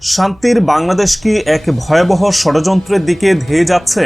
শান্তির বাংলাদেশ কি এক ভয়াবহ ষড়যন্ত্রের দিকে ধেয়ে যাচ্ছে?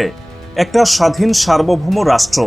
একটা স্বাধীন সার্বভৌম রাষ্ট্র,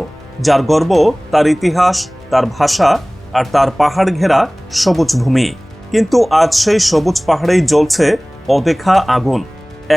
যার গর্ব, তার ইতিহাস, তার ভাষা আর তার পাহাড় ঘেরা সবুজ ভূমি। কিন্তু আজ সেই সবুজ পাহাড়েই জ্বলছে অদেখা আগুন।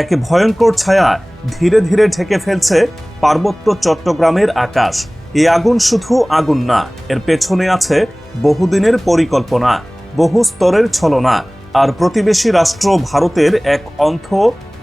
এক ভয়ঙ্কর ছায়া ধীরে ধীরে ঢেকে ফেলছে পার্বত্য চট্টগ্রামের আকাশ। এই আগুন শুধু আগুন না, এর পেছনে আছে বহুদিনের পরিকল্পনা, বহু স্তরের ছলনা। আর প্রতিবেশী রাষ্ট্র ভারতের এক অন্ধ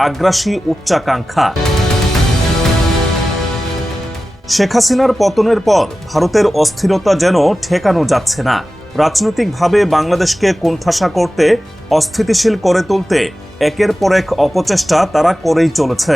আগ্রাসী উচ্চাকাঙ্ক্ষা। শেখ হাসিনার পতনের পর ভারতের অস্থিরতা যেন ঠেকানো যাচ্ছে না। রাজনৈতিকভাবে বাংলাদেশকে কোণঠাসা করতে, অস্থিতিশীল করে তুলতে একের পর এক অপচেষ্টা তারা করেই চলেছে।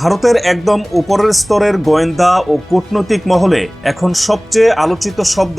ভারতের একদম উপরের স্তরের গোয়েন্দা ও কূটনৈতিক মহলে এখন সবচেয়ে আলোচিত শব্দ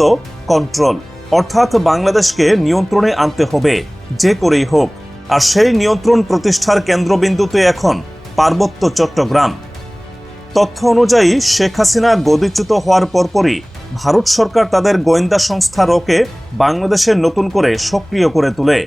কন্ট্রোল। অর্থাৎ বাংলাদেশকে নিয়ন্ত্রণে আনতে হবে, যে করেই হোক। আর সেই নিয়ন্ত্রণ প্রতিষ্ঠার কেন্দ্রবিন্দুতে এখন পার্বত্য চট্টগ্রাম। তথ্য অনুযায়ী, শেখ হাসিনা গদিচ্যুত হওয়ার পরপরই ভারত সরকার তাদের গোয়েন্দা সংস্থা রকে বাংলাদেশে নতুন করে সক্রিয় করে তোলে।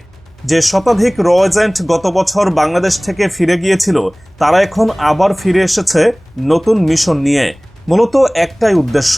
যে শতাধিক র এজেন্ট গত বছর বাংলাদেশ থেকে ফিরে গিয়েছিল, তারা এখন আবার ফিরে এসেছে নতুন মিশন নিয়ে। মূলত একটাই উদ্দেশ্য,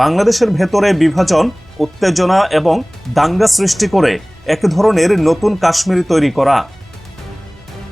বাংলাদেশের ভেতরে বিভাজন উত্তেজনা এবং দাঙ্গা সৃষ্টি করে এক ধরনের নতুন কাশ্মীর তৈরি করা।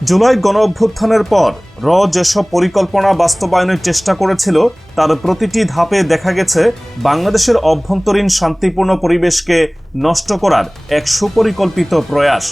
জুলাই গণ অভ্যুত্থানের পর র যেসব পরিকল্পনা বাস্তবায়নের চেষ্টা করেছিল, তার প্রতিটি ধাপে দেখা গেছে বাংলাদেশের অভ্যন্তরীণ শান্তিপূর্ণ পরিবেশকে নষ্ট করার এক সুপরিকল্পিত প্রয়াস।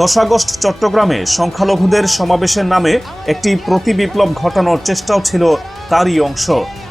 দশ আগস্ট চট্টগ্রামে সংখ্যালঘুদের সমাবেশের নামে একটি প্রতি বিপ্লব ঘটানোর চেষ্টাও ছিল তারই অংশ।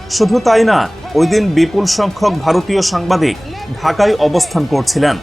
শুধু তাই না ওই দিন বিপুল সংখ্যক ভারতীয় সাংবাদিক ঢাকায় অবস্থান করছিলেন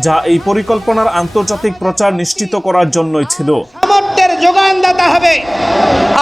যা এই পরিকল্পনার আন্তর্জাতিক প্রচার নিশ্চিত করার জন্যই ছিল। যোগানদাতা হবে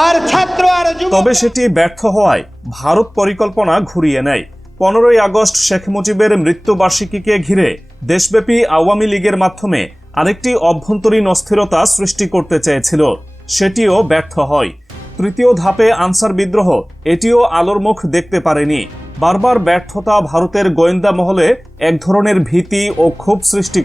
আর ছাত্র আর তবে সেটি ব্যর্থ হওয়ায় ভারত পরিকল্পনা ঘুরিয়ে নেয়। পনেরোই আগস্ট শেখ মুজিবের মৃত্যুবার্ষিকীকে ঘিরে দেশব্যাপী আওয়ামী লীগের মাধ্যমে আরেকটি অভ্যন্তরীণ অস্থিরতা সৃষ্টি করতে চেয়েছিল। সেটিও ব্যর্থ হয়। তৃতীয় ধাপে আনসার বিদ্রোহ এটিও আলোর মুখ দেখতে পারেনি। বারবার ব্যর্থতা ভারতের গোয়েন্দা মহলে এক ধরনের ভীতি ও ক্ষোভ সৃষ্টি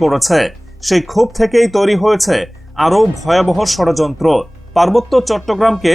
করেছে। সেই ক্ষোভ থেকেই তৈরি হয়েছে আরও ভয়াবহ ষড়যন্ত্র। পার্বত্য চট্টগ্রামকে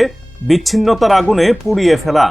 বিচ্ছিন্নতার আগুনে পুড়িয়ে ফেলা।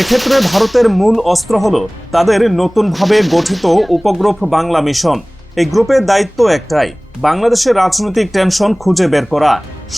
এক্ষেত্রে ভারতের মূল অস্ত্র হল তাদের নতুনভাবে গঠিত উপগ্রুপ বাংলা মিশন। এই গ্রুপের দায়িত্ব একটাই, বাংলাদেশের রাজনৈতিক টেনশন খুঁজে বের করা,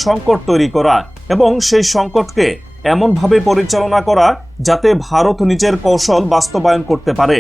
সংকট তৈরি করা এবং সেই সংকটকে এমনভাবে পরিচালনা করা যাতে ভারত নিজের কৌশল বাস্তবায়ন করতে পারে।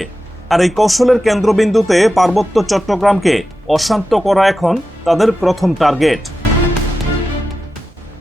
আর এই কৌশলের কেন্দ্রবিন্দুতে পার্বত্য চট্টগ্রামকে অশান্ত করা এখন তাদের প্রথম টার্গেট।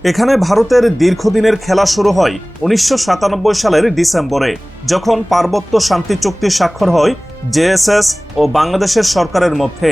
এখানে ভারতের দীর্ঘদিনের খেলা শুরু হয় উনিশশো সাতানব্বই সালের ডিসেম্বরে, যখন পার্বত্য শান্তি চুক্তি স্বাক্ষর হয় জেএসএস ও বাংলাদেশের সরকারের মধ্যে।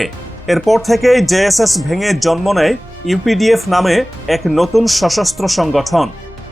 এরপর থেকেই জেএসএস ভেঙে জন্ম নেয় ইউপিডিএফ নামে এক নতুন সশস্ত্র সংগঠন।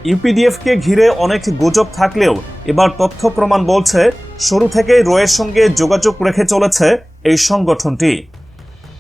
ইউপিডিএফকে ঘিরে অনেক গুজব থাকলেও এবার তথ্য প্রমাণ বলছে, শুরু থেকেই রোয়ের সঙ্গে যোগাযোগ রেখে চলেছে এই সংগঠনটি।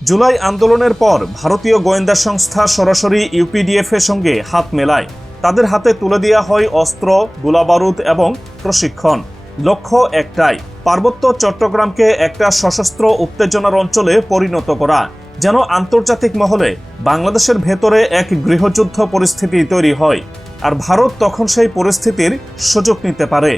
জুলাই আন্দোলনের পর ভারতীয় গোয়েন্দা সংস্থা সরাসরি ইউপিডিএফ এর সঙ্গে হাত মেলায়। তাদের হাতে তুলে দেওয়া হয় অস্ত্র, গোলাবারুদ এবং প্রশিক্ষণ। লক্ষ্য একটাই, পার্বত্য চট্টগ্রামকে একটা সশস্ত্র উত্তেজনার অঞ্চলে পরিণত করা, যেন আন্তর্জাতিক মহলে বাংলাদেশের ভেতরে এক গৃহযুদ্ধ পরিস্থিতি তৈরি হয়। আর ভারত তখন সেই পরিস্থিতির সুযোগ নিতে পারে।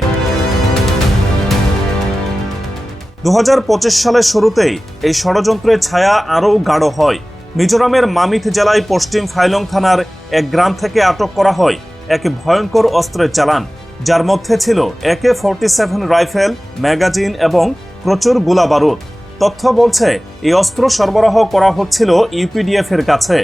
দু হাজার পঁচিশ সালের শুরুতেই এই ষড়যন্ত্রের ছায়া আরও গাঢ় হয়। মিজোরামের মামিথ জেলায় পশ্চিম ফাইলং থানার এক গ্রাম থেকে আটক করা হয় এক ভয়ঙ্কর অস্ত্রের চালান, যার মধ্যে ছিল একে ফোরটি সেভেন রাইফেল, ম্যাগাজিন এবং প্রচুর গোলাবারুদ। তথ্য বলছে, এই অস্ত্র সরবরাহ করা হচ্ছিল ইউপিডিএফ এর কাছে,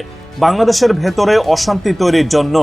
বাংলাদেশের ভেতরে অশান্তি তৈরির জন্য।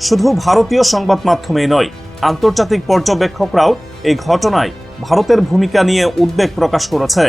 শুধু ভারতীয় সংবাদ মাধ্যমেই নয়, আন্তর্জাতিক পর্যবেক্ষকরাও এই ঘটনায় ভারতের ভূমিকা নিয়ে উদ্বেগ প্রকাশ করেছে।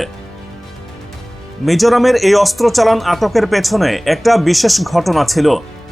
মিজোরামের এই অস্ত্র চালান আটকের পেছনে একটা বিশেষ ঘটনা ছিল।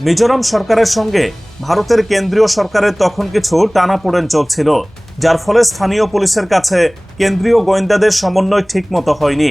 মিজোরাম সরকারের সঙ্গে ভারতের কেন্দ্রীয় সরকারের তখন কিছু টানাপোড়েন চলছিল, যার ফলে স্থানীয় পুলিশের কাছে কেন্দ্রীয় গোয়েন্দাদের সমন্বয় ঠিকমতো হয়নি।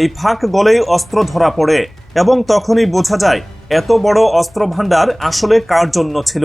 এই ফাঁক গলেই অস্ত্র ধরা পড়ে এবং তখনই বোঝা যায় এত বড় অস্ত্র ভাণ্ডার আসলে কার জন্য ছিল?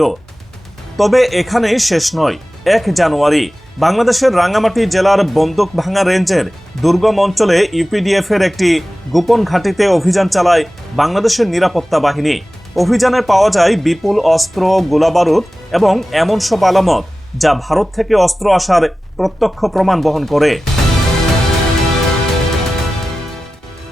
তবে এখানেই শেষ নয়। এক জানুয়ারি, বাংলাদেশের রাঙ্গামাটি জেলার বন্দুক ভাঙা রেঞ্জের দুর্গম অঞ্চলে ইউপিডিএফ এর একটি গোপন ঘাঁটিতে অভিযান চালায় বাংলাদেশের নিরাপত্তা বাহিনী। অভিযানে পাওয়া যায় বিপুল অস্ত্র, গোলাবারুদ এবং এমন সব আলামত যা ভারত থেকে অস্ত্র আসার প্রত্যক্ষ প্রমাণ বহন করে।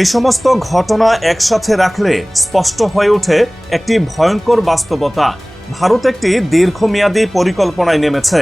এই সমস্ত ঘটনা একসাথে রাখলে স্পষ্ট হয়ে ওঠে একটি ভয়ঙ্কর বাস্তবতা। ভারত একটি দীর্ঘমেয়াদী পরিকল্পনায় নেমেছে,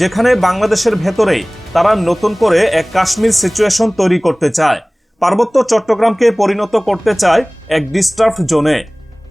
যেখানে বাংলাদেশের ভেতরেই তারা নতুন করে এক কাশ্মীর সিচুয়েশন তৈরি করতে চায়। পার্বত্য চট্টগ্রামকে পরিণত করতে চায় এক ডিস্টার্ব জোনে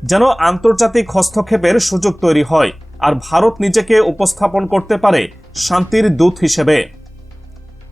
যেন আন্তর্জাতিক হস্তক্ষেপের সুযোগ তৈরি হয় আর ভারত নিজেকে উপস্থাপন করতে পারে শান্তির দূত হিসেবে।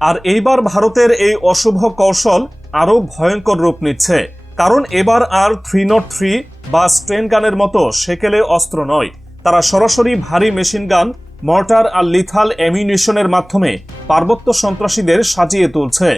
আর এইবার ভারতের এই অশুভ কৌশল আরও ভয়ঙ্কর রূপ নিচ্ছে। কারণ এবার আর থ্রি নট থ্রি বা স্ট্রেন গানের মতো সেকেলে অস্ত্র নয়। তারা সরাসরি ভারী মেশিন গান, মর্টার আর লিথাল অ্যামিউনিশনের মাধ্যমে পার্বত্য সন্ত্রাসীদের সাজিয়ে তুলছে।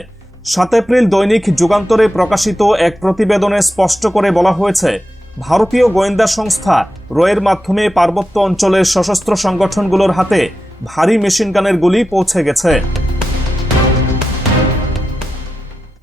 সাত এপ্রিল দৈনিক যুগান্তরে প্রকাশিত এক প্রতিবেদনে স্পষ্ট করে বলা হয়েছে, ভারতীয় গোয়েন্দা সংস্থা রয়ের মাধ্যমে পার্বত্য অঞ্চলের সশস্ত্র সংগঠনগুলোর হাতে ভারী মেশিন গানের গুলি পৌঁছে গেছে।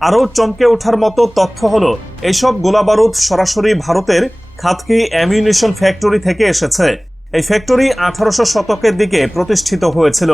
আরও চমকে ওঠার মতো তথ্য হল এইসব গোলাবারুদ সরাসরি ভারতের খাতকি অ্যামিউনিশন ফ্যাক্টরি থেকে এসেছে। এই ফ্যাক্টরি আঠারোশো শতকের দিকে প্রতিষ্ঠিত হয়েছিল,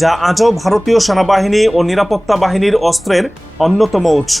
যা আজও ভারতীয় সেনাবাহিনী ও নিরাপত্তা বাহিনীর অস্ত্রের অন্যতম উৎস।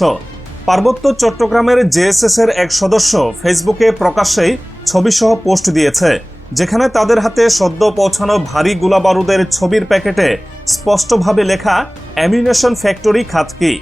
পার্বত্য চট্টগ্রামের জেএসএস এর এক সদস্য ফেসবুকে প্রকাশ্যেই ছবিসহ পোস্ট দিয়েছে, যেখানে তাদের হাতে সদ্য পৌঁছানো ভারী গোলাবারুদের ছবির প্যাকেটে স্পষ্টভাবে লেখা অ্যামিউনেশন ফ্যাক্টরি খাতকি।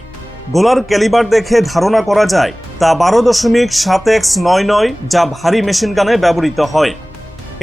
গোলার ক্যালিবার দেখে ধারণা করা যায়, তা বারো দশমিক সাত এক্স নয় নয় যা ভারী মেশিন গানে ব্যবহৃত হয়।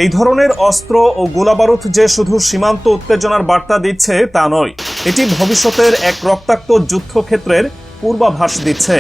এই ধরনের অস্ত্র ও গোলাবারুদ যে শুধু সীমান্ত উত্তেজনার বার্তা দিচ্ছে তা নয়, এটি ভবিষ্যতের এক রক্তাক্ত যুদ্ধক্ষেত্রের পূর্বাভাস দিচ্ছে।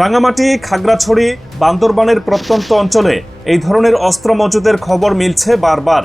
রাঙামাটি, খাগড়াছড়ি, বান্দরবানের প্রত্যন্ত অঞ্চলে এই ধরনের অস্ত্র মজুদের খবর মিলছে বারবার।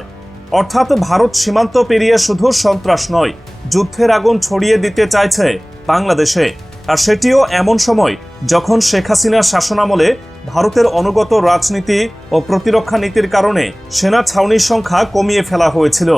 অর্থাৎ ভারত সীমান্ত পেরিয়ে শুধু সন্ত্রাস নয়, যুদ্ধের আগুন ছড়িয়ে দিতে চাইছে বাংলাদেশে। আর সেটিও এমন সময়, যখন শেখ হাসিনার শাসনামলে ভারতের অনুগত রাজনীতি ও প্রতিরক্ষা নীতির কারণে সেনা ছাউনির সংখ্যা কমিয়ে ফেলা হয়েছিল।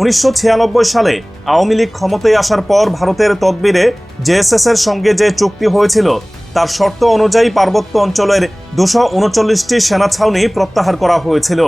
উনিশশো ছিয়ানব্বই সালে আওয়ামী লীগ ক্ষমতায় আসার পর ভারতের তদবিরে জেএসএস এর সঙ্গে যে চুক্তি হয়েছিল, তার শর্ত অনুযায়ী পার্বত্য অঞ্চলের দুশো উনচল্লিশটি সেনা ছাউনি প্রত্যাহার করা হয়েছিল।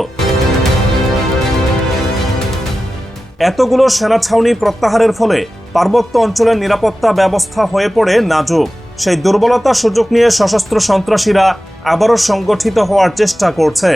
এতগুলো সেনা ছাউনি প্রত্যাহারের ফলে পার্বত্য অঞ্চলের নিরাপত্তা ব্যবস্থা হয়ে পড়ে নাজুক। সেই দুর্বলতা সুযোগ নিয়ে সশস্ত্র সন্ত্রাসীরা আবারও সংগঠিত হওয়ার চেষ্টা করছে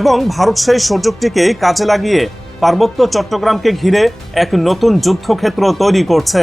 এবং ভারত সেই সুযোগটিকে কাজে লাগিয়ে পার্বত্য চট্টগ্রামকে ঘিরে এক নতুন যুদ্ধক্ষেত্র তৈরি করছে।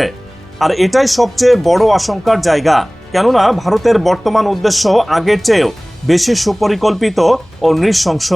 আর এটাই সবচেয়ে বড় আশঙ্কার জায়গা, কেননা ভারতের বর্তমান উদ্দেশ্য আগের চেয়েও বেশি সুপরিকল্পিত ও নৃশংস।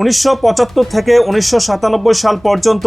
উনিশশো পঁচাত্তর থেকে উনিশশো সাতানব্বই সাল পর্যন্ত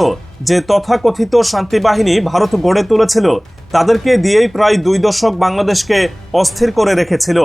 যে তথাকথিত শান্তিবাহিনী ভারত গড়ে তুলেছিল, তাদেরকে দিয়েই প্রায় দুই দশক বাংলাদেশকে অস্থির করে রেখেছিল।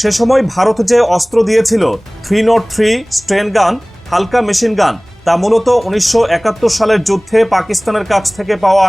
সে সময় ভারত যে অস্ত্র দিয়েছিল, থ্রি নট থ্রি, স্ট্রেন গান, হালকা মেশিন গান, তা মূলত উনিশশো একাত্তর সালের যুদ্ধে পাকিস্তানের কাছ থেকে পাওয়া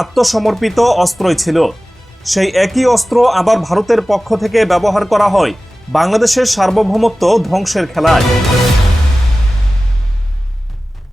আত্মসমর্পিত অস্ত্রই ছিল। সেই একই অস্ত্র আবার ভারতের পক্ষ থেকে ব্যবহার করা হয় বাংলাদেশের সার্বভৌমত্ব ধ্বংসের খেলায়।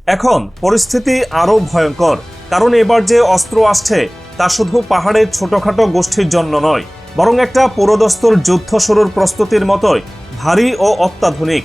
এখন পরিস্থিতি আরও ভয়ঙ্কর। কারণ এবার যে অস্ত্র আসছে, তা শুধু পাহাড়ের ছোটখাটো গোষ্ঠীর জন্য নয়, বরং একটা পুরোদস্তর যুদ্ধ শুরুর প্রস্তুতির মতোই ভারী ও অত্যাধুনিক।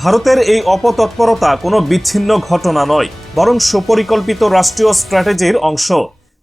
ভারতের এই অপতৎপরতা কোনো বিচ্ছিন্ন ঘটনা নয়, বরং সুপরিকল্পিত রাষ্ট্রীয় স্ট্র্যাটেজির অংশ।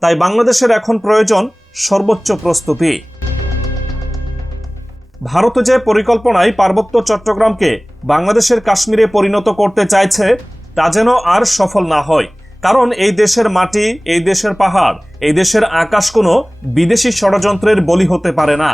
তাই বাংলাদেশের এখন প্রয়োজন সর্বোচ্চ প্রস্তুতি। ভারত যে পরিকল্পনায় পার্বত্য চট্টগ্রামকে বাংলাদেশের কাশ্মীরে পরিণত করতে চাইছে তা যেন আর সফল না হয়। কারণ এই দেশের মাটি, এই দেশের পাহাড়, এই দেশের আকাশ কোনো বিদেশি ষড়যন্ত্রের বলি হতে পারে না।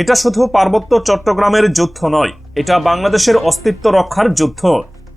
এটা শুধু পার্বত্য চট্টগ্রামের যুদ্ধ নয়, এটা বাংলাদেশের অস্তিত্ব রক্ষার যুদ্ধ।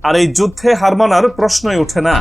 আর এই যুদ্ধে হার মানার প্রশ্নই ওঠে না।